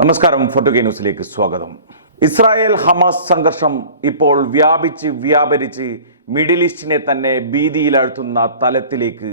നമസ്കാരം ഫോർട്ടുഗേ ന്യൂസിലേക്ക് സ്വാഗതം. ഇസ്രായേൽ ഹമാസ് സംഘർഷം ഇപ്പോൾ വ്യാപിച്ച് വ്യാപരിച്ച് മിഡിൽ ഈസ്റ്റിനെ തന്നെ ഭീതിയിലാഴ്ത്തുന്ന തലത്തിലേക്ക്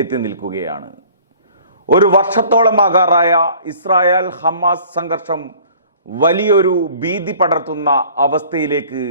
എത്തി നിൽക്കുകയാണ്. ഒരു വർഷത്തോളമാകാറായ ഇസ്രായേൽ ഹമാസ് സംഘർഷം വലിയൊരു ഭീതി പടർത്തുന്ന അവസ്ഥയിലേക്ക്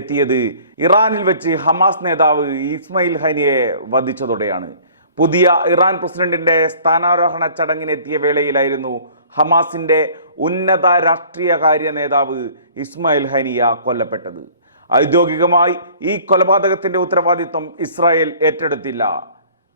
എത്തിയത് ഇറാനിൽ വെച്ച് ഹമാസ് നേതാവ് ഇസ്മയിൽ ഹനിയെ വധിച്ചതോടെയാണ്. പുതിയ ഇറാൻ പ്രസിഡന്റിന്റെ സ്ഥാനാരോഹണ ചടങ്ങിനെത്തിയ വേളയിലായിരുന്നു ഹമാസിന്റെ ഉന്നത രാഷ്ട്രീയ കാര്യ നേതാവ് ഇസ്മായിൽ ഹനിയ കൊല്ലപ്പെട്ടത്. ഔദ്യോഗികമായി ഈ കൊലപാതകത്തിന്റെ ഉത്തരവാദിത്വം ഇസ്രായേൽ ഏറ്റെടുത്തില്ല.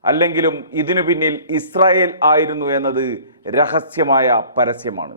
അല്ലെങ്കിലും ഇതിനു പിന്നിൽ ഇസ്രായേൽ ആയിരുന്നു എന്നത് രഹസ്യമായ പരസ്യമാണ്.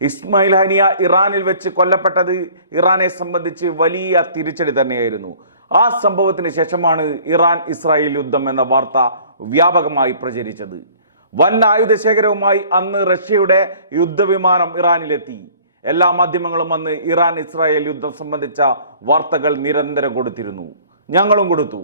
ഇസ്മായിൽ ഹനിയ ഇറാനിൽ വെച്ച് കൊല്ലപ്പെട്ടത് ഇറാനെ സംബന്ധിച്ച് വലിയ തിരിച്ചടി തന്നെയായിരുന്നു. ആ സംഭവത്തിന് ശേഷമാണ് ഇറാൻ ഇസ്രായേൽ യുദ്ധം എന്ന വാർത്ത വ്യാപകമായി പ്രചരിച്ചത്. വൻ ആയുധ ശേഖരവുമായി അന്ന് റഷ്യയുടെ യുദ്ധവിമാനം ഇറാനിലെത്തി. എല്ലാ മാധ്യമങ്ങളും അന്ന് ഇറാൻ ഇസ്രായേൽ യുദ്ധം സംബന്ധിച്ച വാർത്തകൾ നിരന്തരം കൊടുത്തിരുന്നു. ഞങ്ങളും കൊടുത്തു.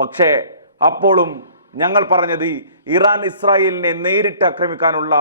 പക്ഷേ അപ്പോഴും ഞങ്ങൾ പറഞ്ഞത് ഇറാൻ ഇസ്രായേലിനെ നേരിട്ട് ആക്രമിക്കാനുള്ള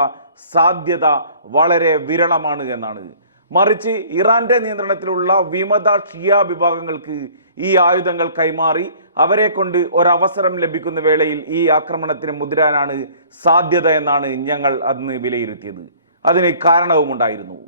സാധ്യത വളരെ വിരളമാണ് എന്നാണ്. മറിച്ച് ഇറാന്റെ നിയന്ത്രണത്തിലുള്ള വിമത ഷിയ വിഭാഗങ്ങൾക്ക് ഈ ആയുധങ്ങൾ കൈമാറി അവരെ കൊണ്ട് ഒരവസരം ലഭിക്കുന്ന വേളയിൽ ഈ ആക്രമണത്തിന് മുതിരാനാണ് സാധ്യത എന്നാണ് ഞങ്ങൾ അന്ന് വിലയിരുത്തിയത്. അതിന് കാരണവുമുണ്ടായിരുന്നു.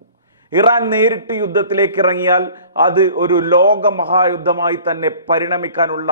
ഇറാൻ നേരിട്ട് യുദ്ധത്തിലേക്ക് ഇറങ്ങിയാൽ അത് ഒരു ലോക മഹായുദ്ധമായി തന്നെ പരിണമിക്കാനുള്ള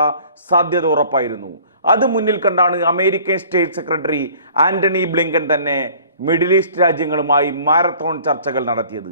സാധ്യത ഉറപ്പായിരുന്നു. അത് മുന്നിൽ കണ്ടാണ് American state secretary Antony Blinken തന്നെ മിഡിൽ ഈസ്റ്റ് രാജ്യങ്ങളുമായി മാരത്തോൺ ചർച്ചകൾ നടത്തിയത്.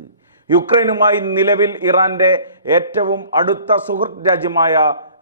യുക്രൈനുമായി നിലവിൽ ഇറാന്റെ ഏറ്റവും അടുത്ത സുഹൃത്ത് രാജ്യമായ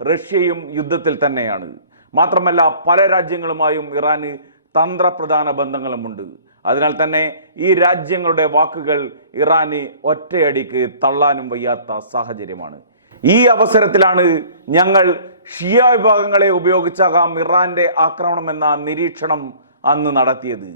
റഷ്യയും യുദ്ധത്തിൽ തന്നെയാണ്. മാത്രമല്ല പല രാജ്യങ്ങളുമായും ഇറാന് തന്ത്രപ്രധാന ബന്ധങ്ങളുമുണ്ട്. അതിനാൽ തന്നെ ഈ രാജ്യങ്ങളുടെ വാക്കുകൾ ഇറാന് ഒറ്റയടിക്ക് തള്ളാനും വയ്യാത്ത സാഹചര്യമാണ്. ഈ അവസരത്തിലാണ് ഞങ്ങൾ ഷിയ വിഭാഗങ്ങളെ ഉപയോഗിച്ചാകാം ഇറാന്റെ ആക്രമണം എന്ന നിരീക്ഷണം അന്ന് നടത്തിയത്.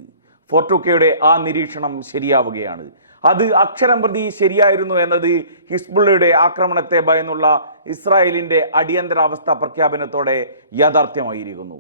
ഫോർട്ടുക്കയുടെ ആ നിരീക്ഷണം ശരിയാവുകയാണ്. അത് അക്ഷരം പ്രതി ശരിയായിരുന്നു എന്നത് ഹിസ്ബുള്ളയുടെ ആക്രമണത്തെ ഭയന്നുള്ള ഇസ്രായേലിന്റെ അടിയന്തരാവസ്ഥ പ്രഖ്യാപനത്തോടെ യാഥാർത്ഥ്യമായിരിക്കുന്നു.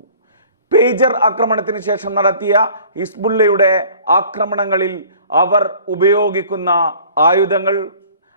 പേജർ ആക്രമണത്തിന് ശേഷം നടത്തിയ ഹിസ്ബുള്ളയുടെ ആക്രമണങ്ങളിൽ അവർ ഉപയോഗിക്കുന്ന ആയുധങ്ങൾ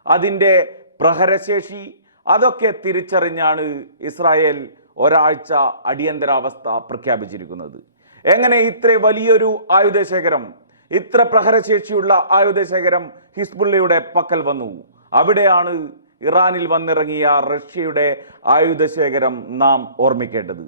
അതിന്റെ പ്രഹരശേഷി അതൊക്കെ തിരിച്ചറിഞ്ഞാണ് ഇസ്രായേൽ ഒരാഴ്ച അടിയന്തരാവസ്ഥ പ്രഖ്യാപിച്ചിരിക്കുന്നത്. എങ്ങനെ ഇത്ര വലിയൊരു ആയുധശേഖരം ഇത്ര പ്രഹരശേഷിയുള്ള ആയുധശേഖരം ഹിസ്ബുള്ളയുടെ പക്കൽ വന്നു. അവിടെയാണ് ഇറാനിൽ വന്നിറങ്ങിയ റഷ്യയുടെ ആയുധശേഖരം നാം ഓർമ്മിക്കേണ്ടത്.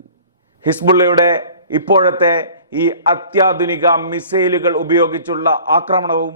ഹിസ്ബുള്ളയുടെ ഇപ്പോഴത്തെ ഈ അത്യാധുനിക മിസൈലുകൾ ഉപയോഗിച്ചുള്ള ആക്രമണവും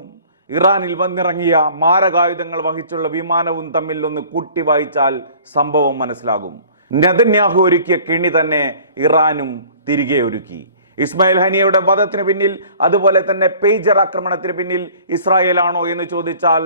ഇറാനിൽ വന്നിറങ്ങിയ മാരകായുധങ്ങൾ വഹിച്ചുള്ള വിമാനവും തമ്മിൽ ഒന്ന് കൂട്ടി വായിച്ചാൽ സംഭവം മനസ്സിലാകും. നെതന്യാഹു ഒരുക്കിയ കെണി തന്നെ ഇറാനും തിരികെ ഒരുക്കി. ഇസ്മായിൽ ഹനിയയുടെ വധത്തിന് പിന്നിൽ അതുപോലെ തന്നെ പേജർ ആക്രമണത്തിന് പിന്നിൽ ഇസ്രായേലാണോ എന്ന് ചോദിച്ചാൽ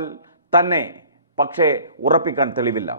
തന്നെ പക്ഷേ ഉറപ്പിക്കാൻ തെളിവില്ല.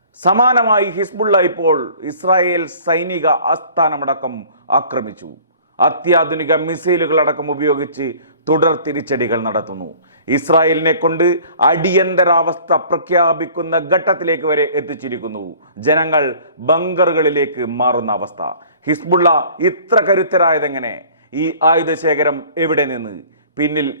സമാനമായി ഹിസ്ബുള്ള ഇപ്പോൾ ഇസ്രായേൽ സൈനിക ആസ്ഥാനമടക്കം ആക്രമിച്ചു. അത്യാധുനിക മിസൈലുകളടക്കം ഉപയോഗിച്ച് തുടർ തിരിച്ചടികൾ നടത്തുന്നു. ഇസ്രായേലിനെ കൊണ്ട് അടിയന്തരാവസ്ഥ പ്രഖ്യാപിക്കുന്ന ഘട്ടത്തിലേക്ക് വരെ എത്തിച്ചിരിക്കുന്നു. ജനങ്ങൾ ബങ്കറുകളിലേക്ക് മാറുന്ന അവസ്ഥ. ഹിസ്ബുള്ള ഇത്ര കരുത്തരായതെങ്ങനെ? ഈ ആയുധശേഖരം എവിടെ നിന്ന്? പിന്നിൽ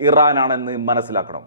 ഇറാനാണെന്ന് മനസ്സിലാക്കണം.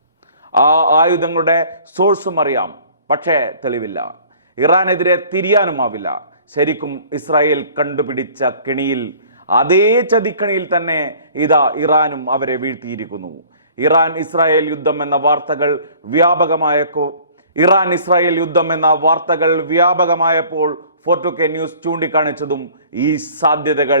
ആ ആയുധങ്ങളുടെ സോഴ്സും അറിയാം പക്ഷേ തെളിവില്ല. ഇറാനെതിരെ തിരിയാനുമാവില്ല ശരിക്കും ഇസ്രായേൽ കണ്ടുപിടിച്ച കെണിയിൽ അതേ ചതിക്കണിയിൽ തന്നെ ഇതാ ഇറാനും അവരെ വീഴ്ത്തിയിരിക്കുന്നു. ഇറാൻ ഇസ്രായേൽ യുദ്ധം എന്ന വാർത്തകൾ വ്യാപകമായപ്പോൾ ഇറാൻ ഇസ്രായേൽ യുദ്ധം എന്ന വാർത്തകൾ വ്യാപകമായപ്പോൾ ഫോർട്ടു കെ ന്യൂസ് ചൂണ്ടിക്കാണിച്ചതും ഈ സാധ്യതകൾ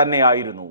തന്നെയായിരുന്നു.